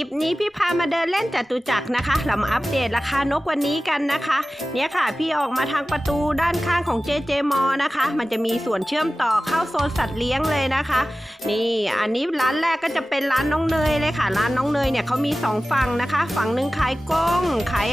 ลิปนี้พี่พามาเดินเล่นจตุจักรนะคะ เรามาอัปเดตราคานกวันนี้กันนะคะ เนี่ยค่ะพี่ออกมาทางประตูด้านข้างของ JJ m นะคะ มันจะมีส่วนเชื่อมต่อเข้าโซนสัตว์เลี้ยงเลยนะคะ นี่อันนี้ร้านแรกก็จะเป็นร้านน้องเนยเลยค่ะ ร้านน้องเนยเนี่ยเขามีสองฝั่งนะคะ ฝั่งหนึ่งขายกล้องขาย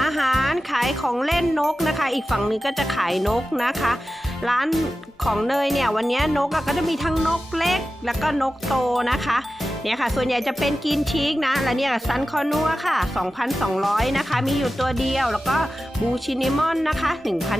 อาหารขายของเล่นนกนะคะ อีกฝั่งหนึงก็จะขายนกนะคะ ร้านของเนยเนี่ยวันนี้นกอะก็จะมีทั้งนกเล็ก แล้วก็นกโตนะคะ เนี่ยค่ะ ส่วนใหญ่จะเป็นกินชีกนะ และเนี่ยซันคอนัวค่ะ 2,200 นะคะ มีอยู่ตัวเดียว แล้วก็บูชินิมอนนะคะ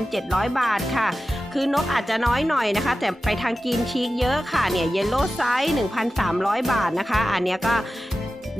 1,700 บาทค่ะ คือนกอาจจะน้อยหน่อยนะคะ แต่ไปทางกินชีกเยอะค่ะ เนี่ยเยลโล่ไซส์1,300 บาทนะคะ อันเนี้ยก็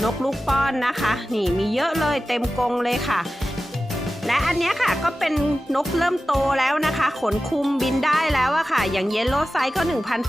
นกลูกป้อนนะคะ นี่มีเยอะเลยเต็มกรงเลยค่ะและอันเนี้ยค่ะก็เป็นนกเริ่มโตแล้วนะคะ ขนคุมบินได้แล้วอะค่ะ อย่างเยลโล่ไซส์ก็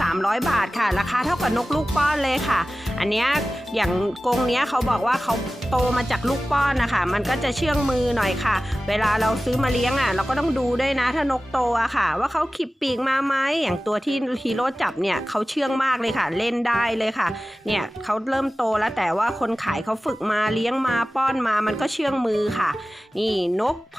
1,300 บาทค่ะ ราคาเท่ากับนกลูกป้อนเลยค่ะ อันเนี้ยอย่างกรงเนี้ยเขาบอกว่าเขาโตมาจากลูกป้อนนะคะมันก็จะเชื่องมือหน่อยค่ะ เวลาเราซื้อมาเลี้ยงอะเราก็ต้องดูด้วยนะถ้านกโตอะค่ะ ว่าเขาขีบปีกมาไหมอย่างตัวที่ฮีโร่จับเนี่ยเขาเชื่องมากเลยค่ะ เล่นได้เลยค่ะ เนี่ยเขาเริ่มโตแล้วแต่ว่าคนขายเขาฝึกมาเลี้ยงมาป้อนมามันก็เชื่องมือค่ะ นี่นกพ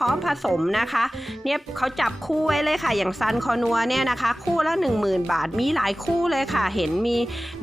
ร้อมผสมนะคะ เนี่ยเขาจับคู่ไว้เลยค่ะ อย่างซันคอนัวเนี่ยนะคะ คู่ละ 10,000 บาทมีหลายคู่เลยค่ะ เห็นมี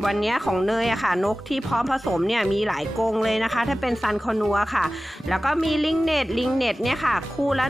วันนี้ของเนยอะค่ะนกที่พร้อมผสมเนี่ยมีหลายกรงเลยนะคะ ถ้าเป็นซันคอนัวค่ะ แล้วก็มีลิงเน็ตลิงเน็ตเนี่ยค่ะ คู่ละ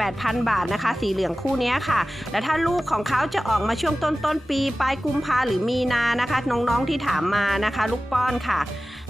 18,000 บาทนะคะ สีเหลืองคู่นี้ค่ะ แล้วถ้าลูกของเขาจะออกมาช่วงต้นต้นๆปีปลายกุมภาหรือมีนานะคะ น้องๆที่ถามมานะคะ ลูกป้อนค่ะ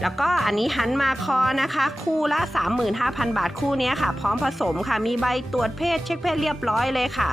แล้วก็อันนี้หันมาคอนะคะ คู่ละ 35,000 บาทคู่นี้ค่ะ พร้อมผสมค่ะมีใบตรวจเพศเช็คเพศเรียบร้อยเลยค่ะ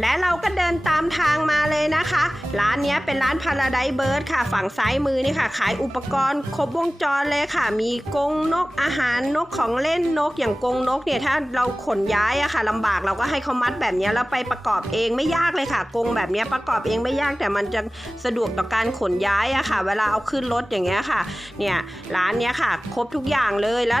และเราก็เดินตามทางมาเลยนะคะ ร้านนี้เป็นร้าน Paradise Bird ค่ะ ฝั่งซ้ายมือนี่ค่ะ ขายอุปกรณ์ครบวงจรเลยค่ะ มีกรงนกอาหารนกของเล่นนกอย่างกรงนกเนี่ยถ้าเราขนย้ายอะค่ะลำบากเราก็ให้เขามัดแบบนี้แล้วไปประกอบเองไม่ยากเลยค่ะกรงแบบนี้ประกอบเองไม่ยากแต่มันจะสะดวกต่อการขนย้ายอะค่ะ เวลาเอาขึ้นรถอย่างเงี้ยค่ะเนี่ยร้านเนี้ยค่ะ ครบทุกอย่างเลยแล้ว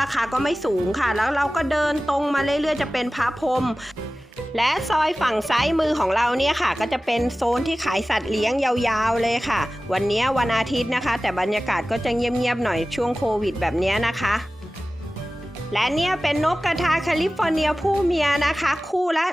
ราคาก็ไม่สูงค่ะ แล้วเราก็เดินตรงมาเรื่อยๆจะเป็นพระพรม และซอยฝั่งซ้ายมือของเราเนี่ยค่ะ ก็จะเป็นโซนที่ขายสัตว์เลี้ยงยาวๆเลยค่ะ วันนี้วันอาทิตย์นะคะ แต่บรรยากาศก็จะเงียบๆหน่อยช่วงโควิดแบบนี้นะคะและเนี่ยเป็นนกกระทาแคลิฟอร์เนียผู้เมียนะคะ คู่ละ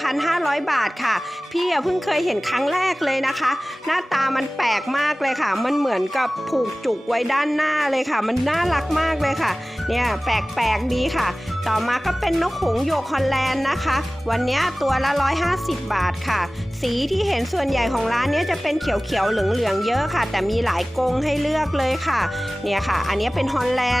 3,500 บาทค่ะ พี่เพิ่งเคยเห็นครั้งแรกเลยนะคะ หน้าตามันแปลกมากเลยค่ะ มันเหมือนกับผูกจุกไว้ด้านหน้าเลยค่ะ มันน่ารักมากเลยค่ะ เนี่ยแปลกๆดีค่ะ ต่อมาก็เป็นนกหงโยกฮอลแลนด์นะคะ วันนี้ตัวละ 150 บาทค่ะ สีที่เห็นส่วนใหญ่ของร้านนี้จะเป็นเขียวๆเหลืองๆเยอะค่ะ แต่มีหลายกรงให้เลือกเลยค่ะ เนี่ยค่ะ อันนี้เป็นฮอลแลน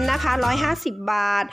ด์นะคะ 150 บาท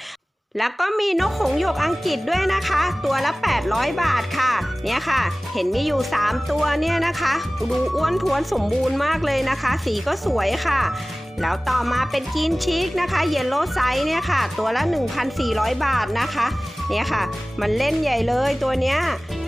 แล้วก็มีนกหงหยกอังกฤษด้วยนะคะ ตัวละ 800 บาทค่ะ เนี่ยค่ะ เห็นมีอยู่ 3 ตัวเนี่ยนะคะ ดูอ้วนท้วนสมบูรณ์มากเลยนะคะ สีก็สวยค่ะ แล้วต่อมาเป็นกินชิคนะคะ เยลโล่ไซส์เนี่ยค่ะ ตัวละ 1,400 บาทนะคะ เนี่ยค่ะ มันเล่นใหญ่เลยตัวเนี้ย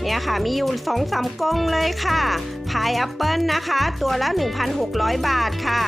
เนี่ยค่ะ มีอยู่2อสามกงเลยค่ะ พายแอปเปิลนะคะ ตัวละ 1,600 บาทค่ะ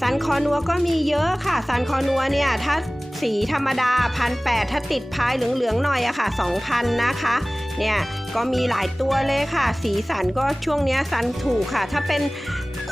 ซันคอนัวก็มีเยอะค่ะซันคอนัวเนี่ยถ้า สีธรรมดาพันแถ้าติดพายเหลืองๆหน่อยอะค่ะ2,000นะคะเนี่ยก็มีหลายตัวเลยค่ะ สีสันก็ช่วงนี้สันถูกค่ะ ถ้าเป็น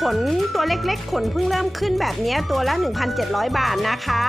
ขนตัวเล็กๆ ขนเพิ่งเริ่มขึ้นแบบนี้ตัวละ 1,700 บาทนะคะ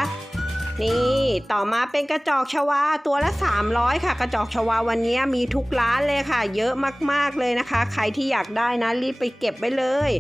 นี่ต่อมาเป็นกระจอกชวาตัวละ 300 ค่ะ กระจอกชวาวันนี้มีทุกร้านเลยค่ะ เยอะมากๆเลยนะคะ ใครที่อยากได้นะรีบไปเก็บไว้เลย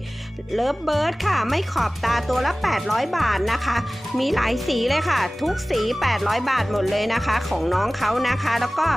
เลิฟเบิร์ดค่ะ ไม่ขอบตาตัวละ 800 บาทนะคะ มีหลายสีเลยค่ะ ทุกสี 800 บาทหมดเลยนะคะ ของน้องเขานะคะ แล้วก็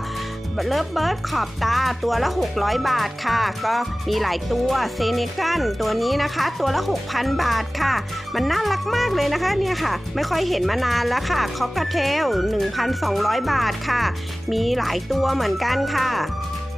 เลิฟเบิร์ดขอบตาตัวละ 600 บาทค่ะ ก็มีหลายตัวเซเนกันตัวนี้นะคะ ตัวละ 6,000 บาทค่ะ มันน่ารักมากเลยนะคะเนี่ยค่ะ ไม่ค่อยเห็นมานานแล้วค่ะคอกเทล 1,200 บาทค่ะ มีหลายตัวเหมือนกันค่ะ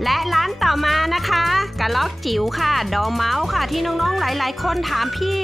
และร้านต่อมานะคะกระลอกจิ๋วค่ะ ดอเมาส์ค่ะ ที่น้องๆหลาย ๆ คนถามพี่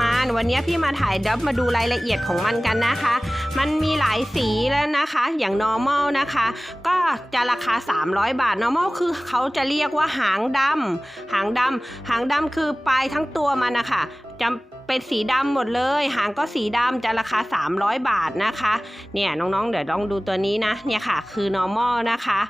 มาวันนี้พี่มาถ่ายดี๋ยวมาดูรายละเอียดของมันกันนะคะ มันมีหลายสีแล้วนะคะ อย่าง normal นะคะ ก็จะราคา 300 บาท normal คือเขาจะเรียกว่าหางดำหางดำหางดำคือปลายทั้งตัวมันนะคะจะ เป็นสีดำหมดเลย หางก็สีดำจะราคา 300 บาทนะคะ เนี่ยน้องๆ เดี๋ยวลองดูตัวนี้นะ เนี่ยค่ะ คือ normal นะคะ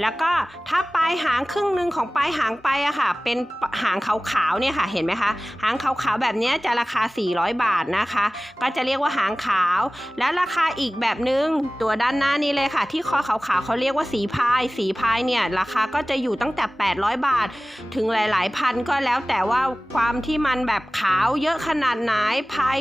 แล้วก็ถ้าปลายหางครึ่งหนึ่งของปลายหางไปอะค่ะ เป็นหางขาวๆ เนี่ยค่ะ เห็นไหมคะ หางขาวๆ แบบนี้จะราคา 400 บาทนะคะ ก็จะเรียกว่าหางขาว และราคาอีกแบบนึง ตัวด้านหน้านี้เลยค่ะ ที่คอขาวๆเขาเรียกว่าสีพาย สีพายเนี่ยราคาก็จะอยู่ตั้งแต่ 800 บาท ถึงหลายๆ พันก็แล้วแต่ว่าความที่มันแบบขาวเยอะขนาดไหนพาย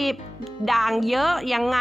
ด่างเยอะยังไง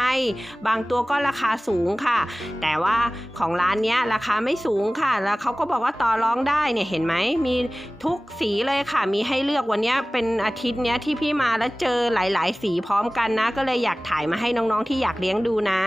บางตัวก็ราคาสูงค่ะ แต่ว่าของร้านเนี้ยราคาไม่สูงค่ะ แล้วเขาก็บอกว่าต่อรองได้เนี่ยเห็นไหมมีทุกสีเลยค่ะ มีให้เลือกวันเนี้ยเป็นอาทิตย์เนี้ยที่พี่มาแล้วเจอหลาย ๆ สีพร้อมกันนะ ก็เลยอยากถ่ายมาให้น้องๆที่อยากเลี้ยงดูนะ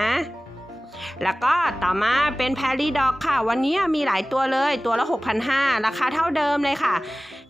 แล้วก็ต่อมาเป็นแพรรี่ด็อกค่ะ วันนี้มีหลายตัวเลยตัวละ 6,500 ราคาเท่าเดิมเลยค่ะ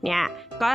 เนี่ย ก็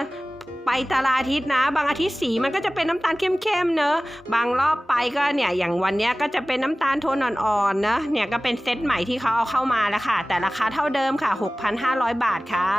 ไปตลาดอาทิตย์นะ บางอาทิตย์สีมันก็จะเป็นน้ำตาลเข้มๆเนอะ บางรอบไปก็เนี่ยอย่างวันเนี้ยก็จะเป็นน้ำตาลโทนอ่อนๆเนอะเนี่ยก็เป็นเซตใหม่ที่เขาเอาเข้ามาแล้วค่ะ แต่ราคาเท่าเดิมค่ะ 6,500 บาทค่ะ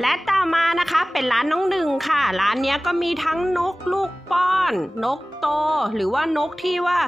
และต่อมานะคะเป็นร้านน้องหนึ่งค่ะ ร้านนี้ก็มีทั้งนกลูกป้อน นกโต หรือว่านกที่ว่า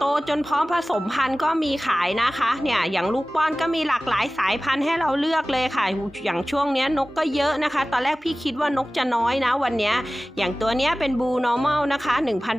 โตจนพร้อมผสมพันธุ์ก็มีขายนะคะ เนี่ยอย่างลูกป้อนก็มีหลากหลายสายพันธุ์ให้เราเลือกเลยค่ะ อย่างช่วงเนี้ยนกก็เยอะนะคะ ตอนแรกพี่คิดว่านกจะน้อยนะวันเนี้ยอย่างตัวเนี้ยเป็นบูนอร์ม l นะคะ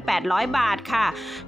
1,800 บาทค่ะ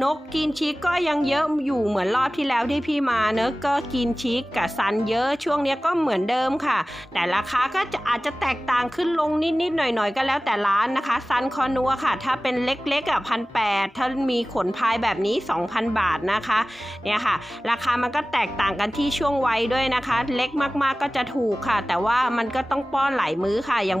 นกกินชีกก็ยังเยอะอยู่เหมือนรอบที่แล้วที่พี่มาเนอะก็กินชีกกับซันเยอะช่วงเนี้ยก็เหมือนเดิมค่ะ แต่ราคาก็จะอาจจะแตกต่างขึ้นลงนิดๆหน่อยๆก็แล้วแต่ร้านนะคะซันคอนัวค่ะ ถ้าเป็นเล็กๆอะพันแปดถ้ามีขนพายแบบนี้2,000 บาทนะคะเนี่ยค่ะ ราคามันก็แตกต่างกันที่ช่วงวัยด้วยนะคะ เล็กมากๆก็จะถูกค่ะ แต่ว่ามันก็ต้องป้อนหลายมื้อค่ะ อย่าง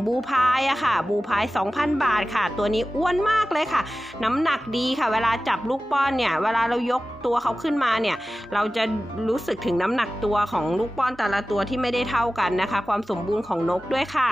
บูพายอะค่ะ บูพาย 2,000 บาทค่ะ ตัวนี้อ้วนมากเลยค่ะ น้ำหนักดีค่ะ เวลาจับลูกป้อนเนี่ย เวลาเรายกตัวเขาขึ้นมาเนี่ย เราจะรู้สึกถึงน้ำหนักตัวของลูกป้อนแต่ละตัวที่ไม่ได้เท่ากันนะคะ ความสมบูรณ์ของนกด้วยค่ะ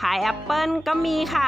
พายแอปเปิลก็มีค่ะ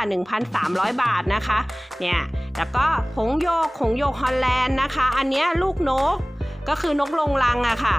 1,300 บาทนะคะ เนี่ย แล้วก็หงโยกหงโยกฮอลแลนด์นะคะ อันเนี้ยลูกนก ก็คือนกลงรังอะค่ะ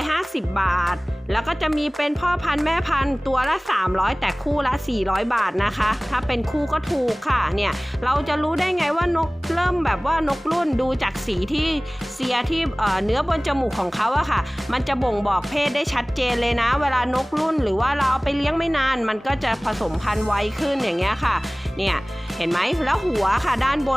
150 บาท แล้วก็จะมีเป็นพ่อพันธุ์แม่พันธุ์ตัวละ 300 แต่คู่ละ 400 บาทนะคะ ถ้าเป็นคู่ก็ถูกค่ะเนี่ยเราจะรู้ได้ไงว่านกเริ่มแบบว่านกรุ่นดูจากสีที่เสียที่เอ่อเนื้อบนจมูกของเขาอะค่ะ มันจะบ่งบอกเพศได้ชัดเจนเลยนะ เวลานกรุ่นหรือว่าเราเอาไปเลี้ยงไม่นาน มันก็จะผสมพันธุ์ไวขึ้นอย่างเงี้ยค่ะ เนี่ยเห็นไหมแล้วหัวค่ะ ด้านบ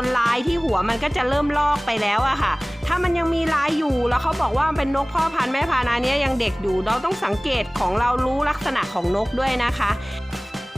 นลายที่หัวมันก็จะเริ่มลอกไปแล้วอะค่ะ ถ้ามันยังมีลายอยู่แล้วเขาบอกว่ามันเป็นนกพ่อพันธุ์แม่พันธุ์อันนี้ยังเด็กอยู่เราต้องสังเกตของเรารู้ลักษณะของนกด้วยนะคะ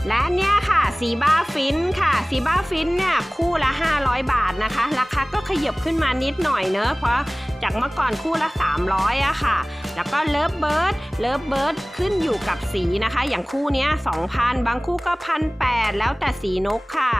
และเนี่ยค่ะซีบ้าฟินค่ะซีบ้าฟินเนี่ยคู่ละ 500 บาทนะคะ ราคาก็ขยับขึ้นมานิดหน่อยเนอะเพราะจากเมื่อก่อนคู่ละ 300อะค่ะ แล้วก็เลิฟเบิร์ดเลิฟเบิร์ดขึ้นอยู่กับสีนะคะ อย่างคู่นี้2,000 บางคู่ก็พันแแล้วแต่สีนกค่ะ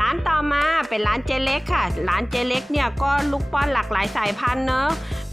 ร้านต่อมาเป็นร้านเจเล็กค่ะ ร้านเจเล็กเนี่ยก็ลูกป้อนหลากหลายสายพันธุ์เนอะ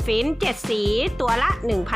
ฟิน7 สี ตัวละ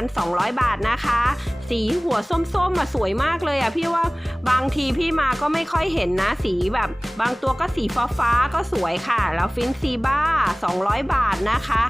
1,200 บาทนะคะ สีหัวส้มๆมาสวยมากเลยอะพี่ว่าบางทีพี่มาก็ไม่ค่อยเห็นนะสีแบบ บางตัวก็สีฟ้าๆก็สวยค่ะ แล้วฟินซีบ้า 200 บาทนะคะ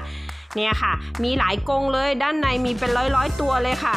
เนี่ยค่ะ มีหลายกรงเลยด้านในมีเป็นร้อยๆตัวเลยค่ะ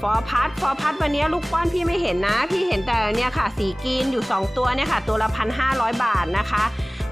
ฟอพัทฟอพัทวันนี้ลูกป้อนพี่ไม่เห็นนะ พี่เห็นแต่เนี่ยค่ะ สีกรีนอยู่ 2 ตัวเนี่ยค่ะ ตัวละพันห้าบาทนะคะ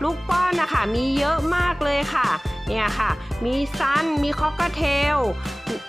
ลูกป้อนนะคะมีเยอะมากเลยค่ะ เนี่ยค่ะ มีซันมีคอกเทล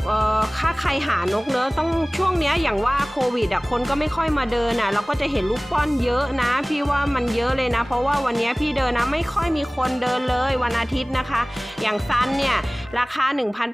เอ่อถ้าใครหานกเนอะต้องช่วงเนี้ยอย่างว่าโควิดอะคนก็ไม่ค่อยมาเดินอะเราก็จะเห็นลูกป้อนเยอะนะ พี่ว่ามันเยอะเลยนะ เพราะว่าวันเนี้ยพี่เดินนะไม่ค่อยมีคนเดินเลยวันอาทิตย์นะคะ อย่างซันเนี่ยราคา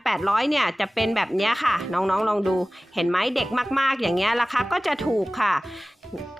1,800เนี่ยจะเป็นแบบเนี้ยค่ะ น้องๆลองดูเห็นไหมเด็กมากๆอย่างเงี้ยราคาก็จะถูกค่ะ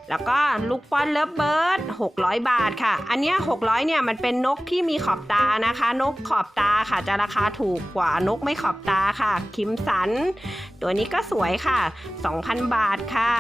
แล้วก็ลูกป้อนเลิฟเบิร์ด600 บาทค่ะ อันเนี้ย600เนี่ยมันเป็นนกที่มีขอบตานะคะ นกขอบตาค่ะ จะราคาถูกกว่านกไม่ขอบตาค่ะ คิมสัน ตัวนี้ก็สวยค่ะ 2,000 บาทค่ะ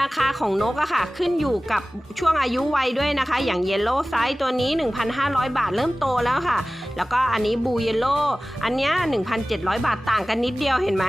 ราคาของนกอะค่ะ ขึ้นอยู่กับช่วงอายุวัยด้วยนะคะ อย่างเยลโล่ไซส์ตัวนี้ 1,500 บาทเริ่มโตแล้วค่ะ แล้วก็อันนี้บูเยลโล่อันเนี้ย1,700 บาทต่างกันนิดเดียวเห็นไหม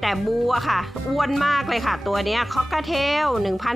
แต่บูอะค่ะ อ้วนมากเลยค่ะ ตัวเนี้ยคอกเทล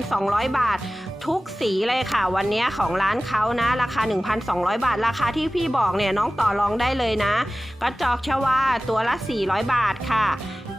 1,200 บาททุกสีเลยค่ะ วันเนี้ยของร้านเขานะ ราคา 1,200 บาท ราคาที่พี่บอกเนี่ยน้องต่อรองได้เลยนะก็จอกชวาตัวละ 400 บาทค่ะ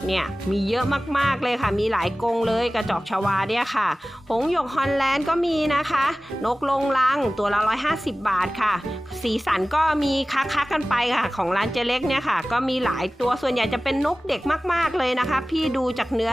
เนี่ยมีเยอะมากๆเลยค่ะ มีหลายกรงเลยกระจอกชวาเนี่ยค่ะ หงหยกฮอลแลนด์ก็มีนะคะ นกลงรังตัวละ 150 บาทค่ะ สีสันก็มีคักๆกันไปค่ะ ของร้านเจเล็กเนี่ยค่ะ ก็มีหลายตัวส่วนใหญ่จะเป็นนกเด็กมากๆเลยนะคะ พี่ดูจากเนื้อ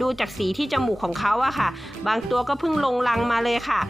ดูจากสีที่จมูกของเขาอะค่ะ บางตัวก็เพิ่งลงรังมาเลยค่ะ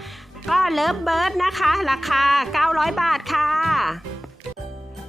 ก็เลิฟเบิร์ดนะคะ ราคา 900 บาทค่ะ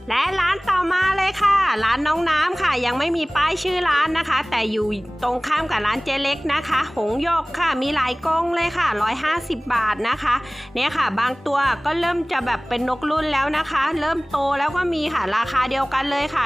และร้านต่อมาเลยค่ะ ร้านน้องน้ำค่ะ ยังไม่มีป้ายชื่อร้านนะคะ แต่อยู่ตรงข้ามกับร้านเจเล็กนะคะ หงยกค่ะ มีหลายกรงเลยค่ะ 150 บาทนะคะ เนี่ยค่ะ บางตัวก็เริ่มจะแบบเป็นนกรุ่นแล้วนะคะ เริ่มโตแล้วก็มีค่ะ ราคาเดียวกันเลยค่ะ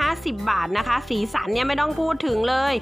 150 บาทนะคะ สีสันเนี่ยไม่ต้องพูดถึงเลย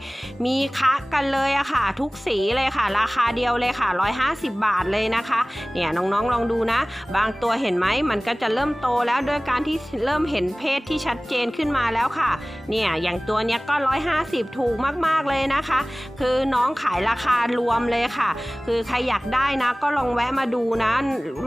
มีคะกันเลยอะค่ะ ทุกสีเลยค่ะ ราคาเดียวเลยค่ะ 150 บาทเลยนะคะ เนี่ยน้องๆลองดูนะ บางตัวเห็นไหมมันก็จะเริ่มโตแล้วด้วยการที่เริ่มเห็นเพศที่ชัดเจนขึ้นมาแล้วค่ะ เนี่ยอย่างตัวเนี้ยก็ 150 ถูกมากๆเลยนะคะ คือน้องขายราคารวมเลยค่ะ คือใครอยากได้นะก็ลองแวะมาดูนะ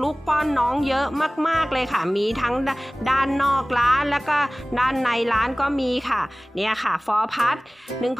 ลูกป้อนน้องเยอะมากๆเลยค่ะ มีทั้งด้านนอกร้านแล้วก็ด้านในร้านก็มีค่ะ เนี่ยค่ะฟอร์พัท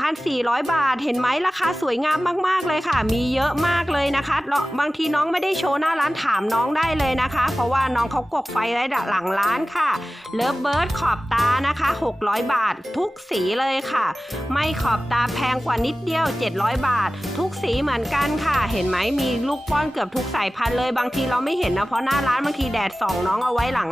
1,400 บาท เห็นไหมราคาสวยงามมาก ๆ เลยค่ะ มีเยอะมากเลยนะคะบางทีน้องไม่ได้โชว์หน้าร้านถามน้องได้เลยนะคะ เพราะว่าน้องเขากกไฟไว้หลังร้านค่ะเลฟเบิร์ดขอบตานะคะ 600 บาท ทุกสีเลยค่ะ ไม่ขอบตาแพงกว่านิดเดียว 700 บาท ทุกสีเหมือนกันค่ะ เห็นไหมมีลูกป้อนเกือบทุกสายพันธุ์เลยบางทีเราไม่เห็นนะเพราะหน้าร้านบางทีแดดส่องน้องเอาไว้หลัง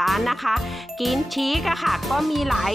ร้านนะคะกินชีกอะค่ะ ก็มีหลาย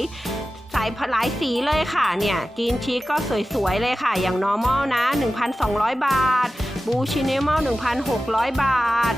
สายหลายสีเลยค่ะเนี่ยกินชีสก็สวยๆเลยค่ะ อย่าง normal นะ 1,200 บาท บูชิเนมอล1,600 บาท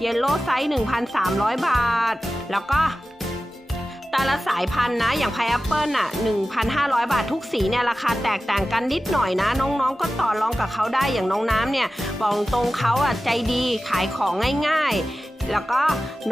เยลโล่ไซส์1,300 บาท แล้วก็ แต่ละสายพันธุ์นะ อย่างพายแอปเปิลน่ะ 1,500 บาททุกสีเนี่ยราคาแตกต่างกันนิดหน่อยนะ น้องๆ ก็ต่อรองกับเขาได้อย่างน้องน้ำเนี่ยบอกตรงเขาอะใจดีขายของง่ายๆ แล้วก็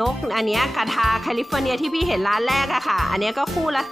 นกอันเนี้ยกาทาแคลิฟอร์เนียที่พี่เห็นร้านแรกอะค่ะ อันเนี้ยก็คู่ละ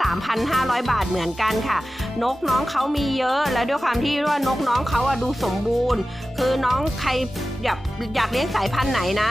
3,500 บาทเหมือนกันค่ะ นกน้องเขามีเยอะ แล้วด้วยความที่ว่านกน้องเขาอะดูสมบูรณ์ คือน้องใครอยากอยากเลี้ยงสายพันธุ์ไหนนะ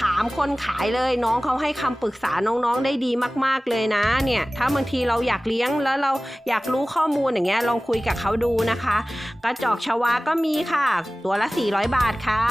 ถามคนขายเลยน้องเขาให้คำปรึกษาน้องๆได้ดีมาก ๆเลยนะเนี่ยถ้าบางทีเราอยากเลี้ยงแล้วเราอยากรู้ข้อมูลอย่างเงี้ยลองคุยกับเขาดูนะคะ กระจอกชวาก็มีค่ะ ตัวละ 400 บาทค่ะ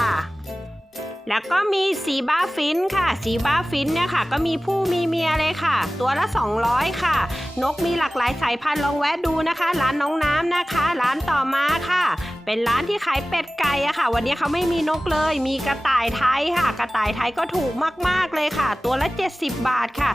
แล้วก็มีสีบ้าฟินค่ะ สีบ้าฟินเนี่ยค่ะ ก็มีผู้มีเมียเลยค่ะ ตัวละ 200 ค่ะ นกมีหลากหลายสายพันธุ์ลองแวะดูนะคะ ร้านน้องน้ำนะคะ ร้านต่อมาค่ะ เป็นร้านที่ขายเป็ดไก่อะค่ะ วันนี้เขาไม่มีนกเลย มีกระต่ายไทยค่ะ กระต่ายไทยก็ถูกมาก ๆเลยค่ะ ตัวละ 70 บาทค่ะ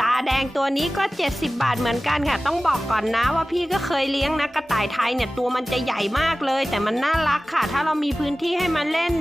ตาแดงตัวนี้ก็ 70 บาทเหมือนกันค่ะ ต้องบอกก่อนนะว่าพี่ก็เคยเลี้ยงนะกระต่ายไทยเนี่ยตัวมันจะใหญ่มากเลย แต่มันน่ารักค่ะ ถ้าเรามีพื้นที่ให้มันเล่น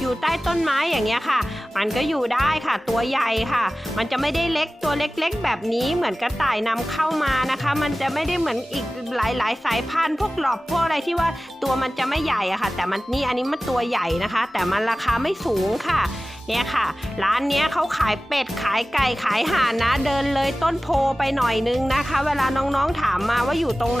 อยู่ใต้ต้นไม้อย่างเงี้ยค่ะ มันก็อยู่ได้ค่ะ ตัวใหญ่ค่ะ มันจะไม่ได้เล็กตัวเล็กๆ แบบนี้เหมือนกระต่ายนำเข้ามานะคะ มันจะไม่ได้เหมือนอีกหลายๆ สายพันธุ์พวกหลอบพวกอะไรที่ว่าตัวมันจะไม่ใหญ่อะค่ะ แต่มันนี่อันนี้มันตัวใหญ่นะคะ แต่มันราคาไม่สูงค่ะเนี่ยค่ะ ร้านเนี้ยเขาขายเป็ดขายไก่ขายห่านนะ เดินเลยต้นโพไปหน่อยนึงนะคะ เวลาน้องๆถามมาว่าอยู่ตรงไ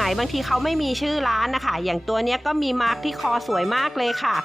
หนบางทีเขาไม่มีชื่อร้านนะคะ อย่างตัวเนี้ยก็มีมาร์กที่คอสวยมากเลยค่ะ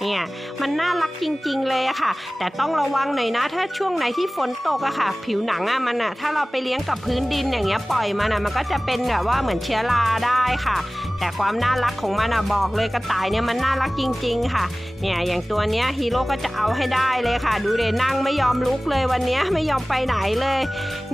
เนี่ยมันน่ารักจริง ๆ เลยอะค่ะ แต่ต้องระวังหน่อยนะ ถ้าช่วงไหนที่ฝนตกอะค่ะ ผิวหนังอะมันอะถ้าเราไปเลี้ยงกับพื้นดินอย่างเงี้ยปล่อยมันอะมันก็จะเป็นแบบว่าเหมือนเชื้อราได้ค่ะ แต่ความน่ารักของมันอะบอกเลยกระต่ายเนี่ยมันน่ารักจริง ๆ ค่ะเนี่ยอย่างตัวเนี้ยฮีโร่ก็จะเอาให้ได้เลยค่ะ ดูเดนั่งไม่ยอมลุกเลยวันเนี้ยไม่ยอมไปไหนเลย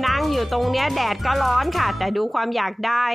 นั่งอยู่ตรงเนี้ยแดดก็ร้อนค่ะ แต่ดูความอยากได้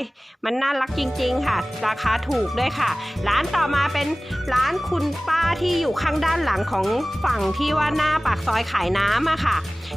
มันน่ารักจริง ๆ ค่ะ ราคาถูกด้วยค่ะ ร้านต่อมาเป็นร้านคุณป้าที่ที่อยู่ข้างด้านหลังของฝั่งที่ว่าหน้าปากซอยขายน้ำอะค่ะ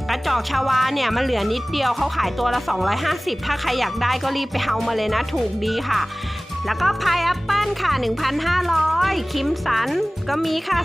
กระจอกชาวาเนี่ยมันเหลือนิดเดียวเขาขายตัวละ 250 ถ้าใครอยากได้ก็รีบไปเอามาเลยนะถูกดีค่ะ แล้วก็พายแอปเปิลค่ะ 1,500 คิมสัน ก็มีค่ะ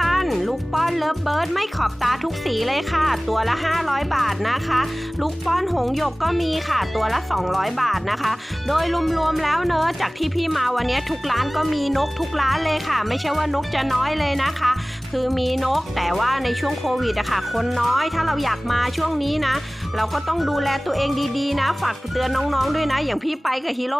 2,000 ลูกป้อนเลิฟเบิร์ดไม่ขอบตาทุกสีเลยค่ะ ตัวละ 500 บาทนะคะ ลูกป้อนหงหยกก็มีค่ะ ตัวละ 200 บาทนะคะ โดยรวมๆแล้วเนอะจากที่พี่มาวันนี้ทุกร้านก็มีนกทุกร้านเลยค่ะ ไม่ใช่ว่านกจะน้อยเลยนะคะ คือมีนกแต่ว่าในช่วงโควิดอะค่ะ คนน้อยถ้าเราอยากมาช่วงนี้นะ เราก็ต้องดูแลตัวเองดีๆนะ ฝากเตือนน้องๆด้วยนะ อย่างพี่ไปกับฮีโร่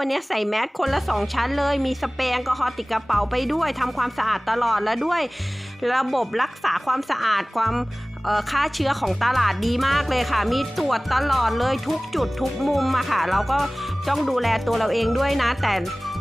วันนี้ใส่แมสคนละ 2 ชั้นเลย มีสเปรย์แอลกอฮอล์ติดกระเป๋าไปด้วยทำความสะอาดตลอดแล้วด้วย ระบบรักษาความสะอาดความเอ่อฆ่าเชื้อของตลาดดีมากเลยค่ะ มีตรวจตลอดเลยทุกจุดทุกมุมอะค่ะ เราก็ต้องดูแลตัวเราเองด้วยนะ แต่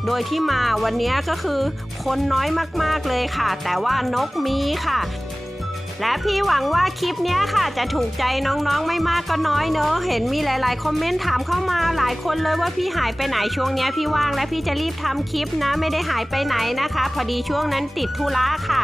โดยที่มาวันนี้ก็คือคนน้อยมากๆเลยค่ะ แต่ว่านกมีค่ะ และพี่หวังว่าคลิปนี้ค่ะ จะถูกใจน้องๆไม่มากก็น้อยเนอะเห็นมีหลายๆคอมเมนต์ถามเข้ามาหลายคนเลยว่าพี่หายไปไหนช่วงนี้พี่ว่างและพี่จะรีบทำคลิปนะ ไม่ได้หายไปไหนนะคะ พอดีช่วงนั้นติดธุระค่ะ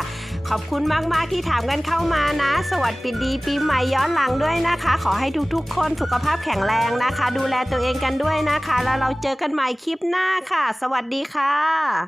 ขอบคุณมากๆที่ถามกันเข้ามานะ สวัสดีปีใหม่ย้อนหลังด้วยนะคะ ขอให้ทุกๆคนสุขภาพแข็งแรงนะคะ ดูแลตัวเองกันด้วยนะคะ แล้วเราเจอกันใหม่คลิปหน้าค่ะ สวัสดีค่ะ